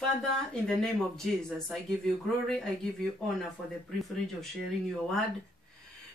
Father, in the name of Jesus, I give you glory, I give you honor for the privilege of sharing your word.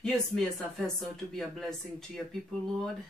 Use me as a vessel to be a blessing to your people, Lord.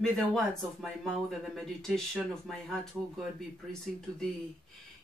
May the words of my mouth and the meditation of my heart, O God, be pleasing to thee.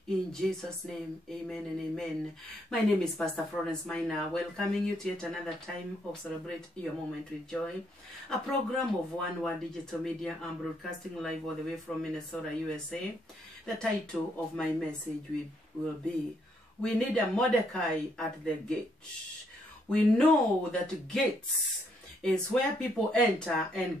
In Jesus' name, amen and amen. My name is Pastor Florence Minor, welcoming you to yet another time of Celebrate Your Moment with Joy, a program of One Word Digital Media. I'm broadcasting live all the way from Minnesota, USA. The title of my message will be We Need a Mordecai at the Gate. We know that gates is where people enter and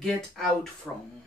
get out from.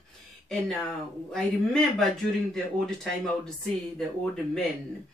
And uh, I remember during the old time, I would see the old men.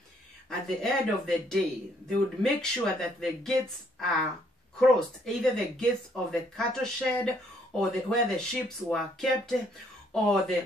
At the end of the day, they would make sure that the gates are crossed, either the gates of the cattle shed or the, where the sheep were kept, or the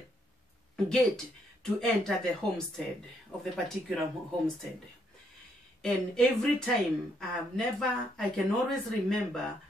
gate to enter the homestead of the particular homestead. And every time, I've never, I can always remember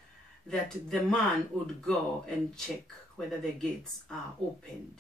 that the man would go and check whether the gates are opened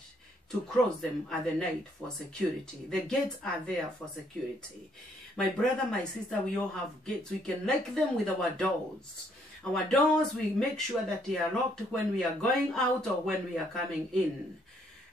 to cross them at the night for security. The gates are there for security. My brother, my sister, we all have gates. We can lock them with our doors. Our doors, we make sure that they are locked when we are going out or when we are coming in.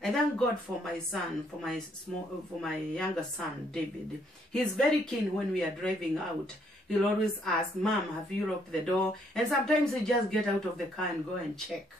I thank God for my son, for my small, for my younger son, David. He's very keen when we are driving out. He'll always ask, Mom, have you locked the door? And sometimes he just get out of the car and go and check.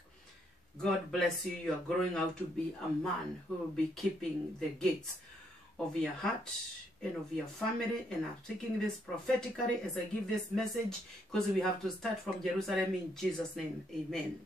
God bless you. You are growing out to be a man who will be keeping the gates of your heart and of your family. And I'm taking this prophetically as I give this message because we have to start from Jerusalem in Jesus' name. Amen.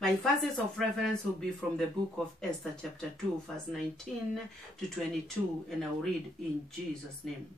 My verses of reference will be from the book of Esther, chapter 2, verse 19 to 22, and I'll read in Jesus' name.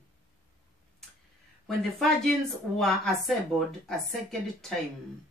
When the virgins were assembled a second time,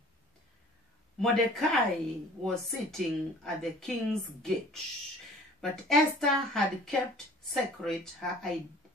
Mordecai was sitting at the king's gate, but Esther had kept secret her,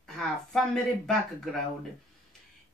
her family background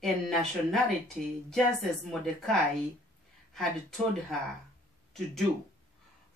and nationality just as Mordecai had told her to do.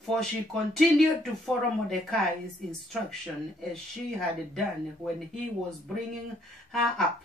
For she continued to follow Mordecai's instruction as she had done when he was bringing her up.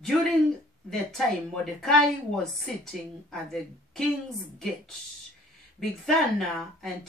During the time Mordecai was sitting at the king's gate, Bigthana and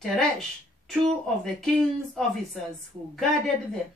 Teresh, two of the king's officers who guarded the,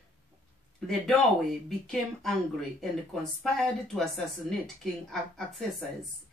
the doorway, became angry and conspired to assassinate King Xerxes.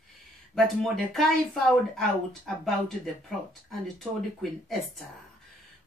But Mordecai found out about the plot and told Queen Esther,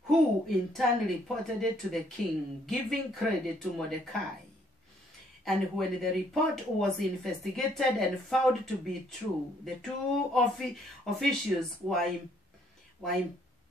who in turn reported it to the king, giving credit to Mordecai. And when the report was investigated and found to be true, the two offi officials were, were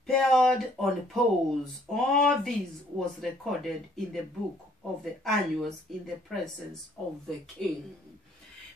impaled on poles. All this was recorded in the book of the annuals in the presence of the king.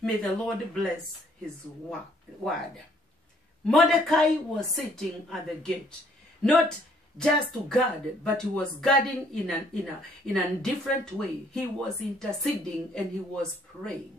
May the Lord bless his word. Mordecai was sitting at the gate, not just to guard, but he was guarding in, an, in, a, in a different way. He was interceding and he was praying.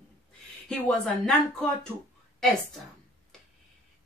He was an anchor to Esther.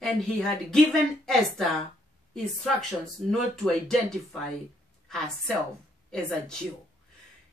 And he had given Esther instructions not to identify herself as a Jew.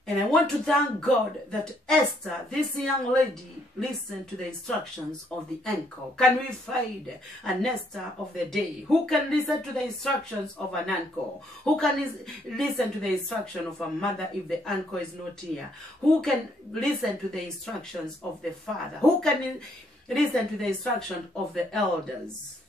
And I want to thank God that Esther, this young lady, listened to the instructions of the uncle. Can we find an Esther of the day? Who can listen to the instructions of an uncle? Who can listen to the instruction of a mother if the uncle is not here? Who can listen to the instructions of the father? Who can listen to the instruction of the elders?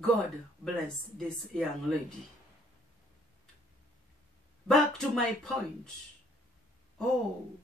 God bless this young lady back to my point. Oh,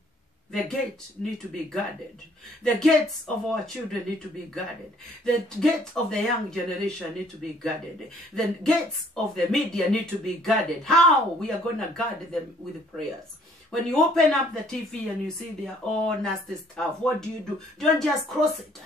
the gates need to be guarded. The gates of our children need to be guarded. The gates of the young generation need to be guarded. The gates of the media need to be guarded. How? We are going to guard them with prayers. When you open up the TV and you see they are oh, all nasty stuff, what do you do? Don't just cross it.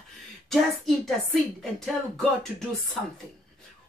Just intercede and tell God to do something.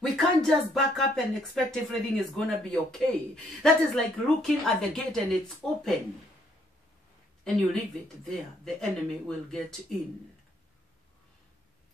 We can't just back up and expect everything is going to be okay. That is like looking at the gate and it's open. And you leave it there. The enemy will get in.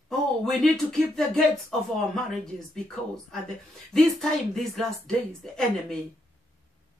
Oh, we need to keep the gates of our marriages because at the, this time, these last days, the enemy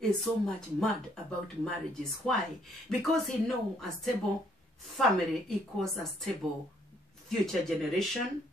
is so much mad about marriages. Why? Because he know a stable family equals a stable future generation,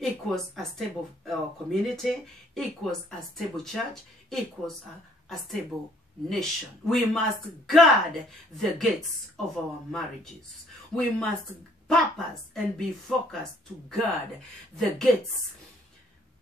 equals a stable uh, community, equals a stable church, equals a, a stable nation. We must guard the gates of our marriages. We must purpose and be focused to guard the gates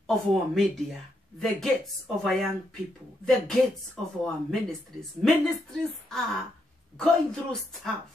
of our media, the gates of our young people, the gates of our ministries. Ministries are going through stuff,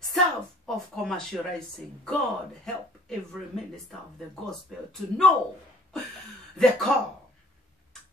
stuff of commercializing. God help every minister of the gospel to know the call.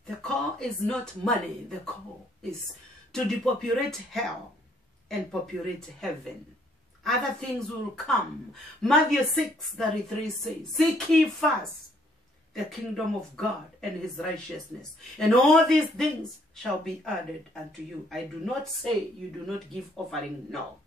The call is not money, the call is to depopulate hell and populate heaven. Other things will come. Matthew 6 33 says, Seek ye first the kingdom of God and his righteousness, and all these things shall be added unto you. I do not say you do not give offering, no.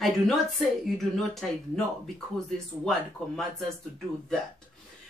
I do not say you do not tithe, no, because this word commands us to do that.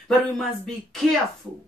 But we must be careful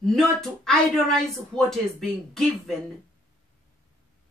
not to idolize what is being given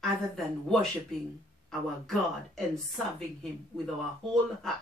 other than worshiping our God and serving him with our whole heart.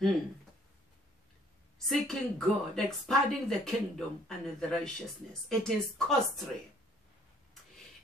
Hmm. Seeking God, expanding the kingdom and the righteousness. It is costly.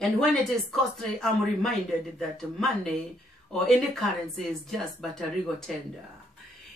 And when it is costly, I'm reminded that money or any currency is just but a legal tender.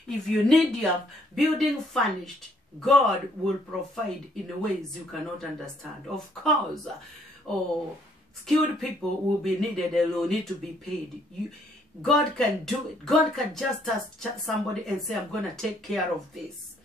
If you need your building furnished, God will provide in ways you cannot understand. Of course, or skilled people will be needed and will need to be paid. You, God can do it. God can just ask somebody and say, I'm going to take care of this.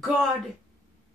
God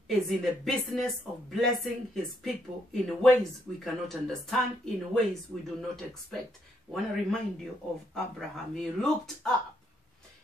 is in the business of blessing his people in ways we cannot understand, in ways we do not expect. I want to remind you of Abraham. He looked up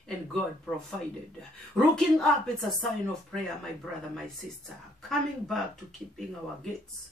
and God provided. Looking up, it's a sign of prayer, my brother, my sister. Coming back to keeping our gates.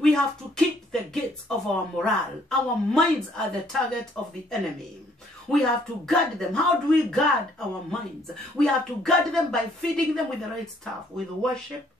We have to keep the gates of our morale. Our minds are the target of the enemy. We have to guard them. How do we guard our minds? We have to guard them by feeding them with the right stuff, with worship,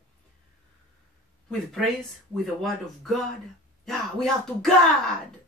with praise, with the word of God. Yeah, we have to guard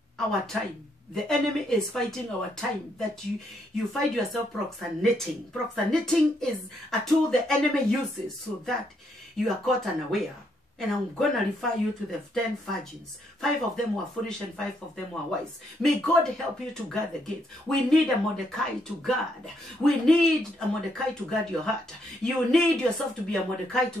our time. The enemy is fighting our time that you, you find yourself proxeneting. Proxeneting is a tool the enemy uses so that you are caught unaware. And I'm going to refer you to the 10 virgins. Five of them were foolish and five of them were wise. May God help you to guard the gates. We need a Mordecai to guard. We need a Mordecai to guard your heart. You need yourself to be a Mordecai to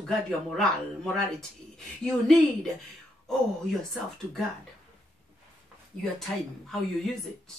guard your moral, morality. You need, oh, yourself to guard your time, how you use it,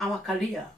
our career.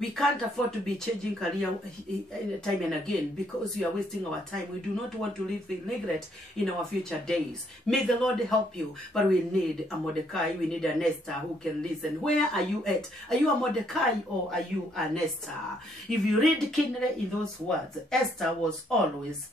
We can't afford to be changing career uh, uh, time and again because we are wasting our time. We do not want to live in regret in our future days. May the Lord help you, but we need a Mordecai, we need an Esther who can listen. Where are you at? Are you a Mordecai or are you an Esther? If you read keenly in those words, Esther was always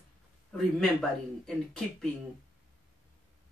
remembering and keeping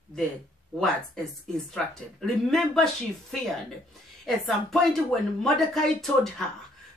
the words as instructed. Remember, she feared. At some point, when Mordecai told her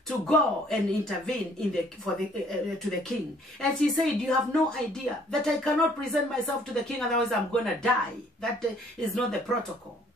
to go and intervene in the for the uh, uh, to the king, and she said, "You have no idea that I cannot present myself to the king, otherwise I'm gonna die. That uh, is not the protocol."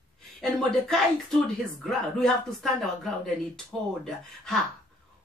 And Mordecai stood his ground. We have to stand our ground, and he told her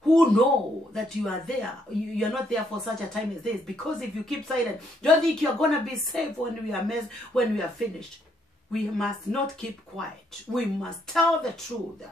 who know that you are there. You, you're not there for such a time as this. Because if you keep silent, don't think you're going to be safe when we are mess, when we are finished. We must not keep quiet. We must tell the truth.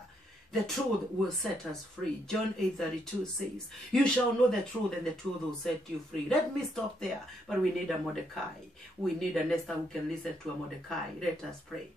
The truth will set us free. John 8.32 says, You shall know the truth and the truth will set you free. Let me stop there. But we need a Mordecai. We need an Esther who can listen to a Mordecai. Let us pray.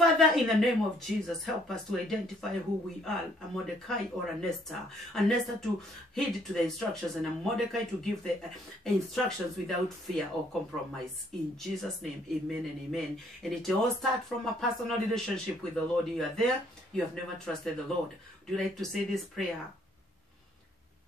Father, in the name of Jesus, help us to identify who we are, a Mordecai or a Esther. A Esther to heed to the instructions and a Mordecai to give the uh, instructions without fear or compromise. In Jesus' name, amen and amen. And it all starts from a personal relationship with the Lord. You are there, you have never trusted the Lord. Do you like to say this prayer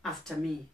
after me?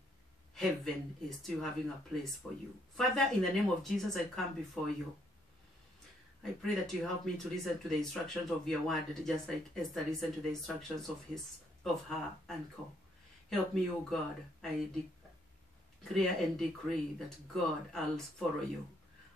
Heaven is still having a place for you. Father, in the name of Jesus, I come before you. I pray that you help me to listen to the instructions of your word, just like Esther listened to the instructions of his of her uncle. Help me, O God. I declare and decree that God, I'll follow you.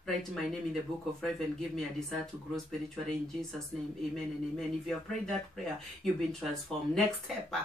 Write my name in the book of life and give me a desire to grow spiritually in Jesus' name. Amen and amen. If you have prayed that prayer, you've been transformed. Next step. uh,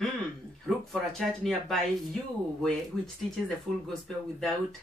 Hmm. Look for a church nearby you where, which teaches the full gospel without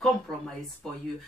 compromise for you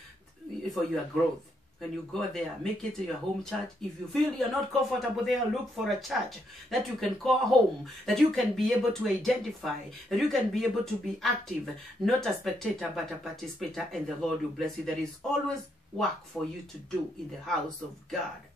for your growth. When you go there, make it to your home church. If you feel you're not comfortable there, look for a church that you can call home, that you can be able to identify, that you can be able to be active, not a spectator but a participator, and the Lord will bless you. There is always work for you to do in the house of God.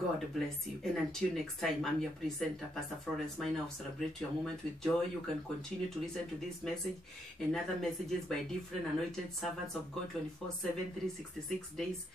God bless you. And until next time, I'm your presenter, Pastor Florence Minor of Celebrate Your Moment with Joy. You can continue to listen to this message and other messages by different anointed servants of God 24 7, 366 days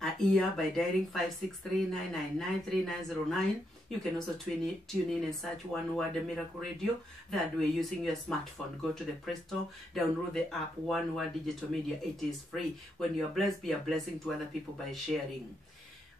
a year by dialing 563-999-3909. You can also tune in, tune in and search One Word Miracle Radio. That way, using your smartphone, go to the Play Store, download the app One Word Digital Media. It is free. When you are blessed, be a blessing to other people by sharing.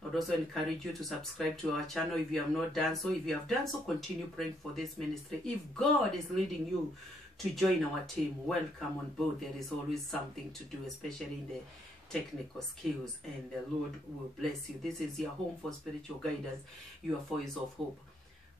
I would also encourage you to subscribe to our channel if you have not done so. If you have done so, continue praying for this ministry. If God is leading you to join our team, welcome on board. There is always something to do, especially in the technical skills, and the Lord will bless you. This is your home for spiritual guidance, your voice of hope.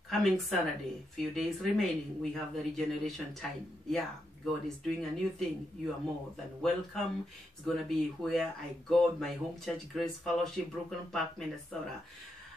Coming Saturday, few days remaining, we have the regeneration time. Yeah, God is doing a new thing. You are more than welcome. It's going to be where I go, my home church, Grace Fellowship, Brooklyn Park, Minnesota.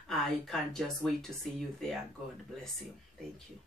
I can't just wait to see you there. God bless you. Thank you.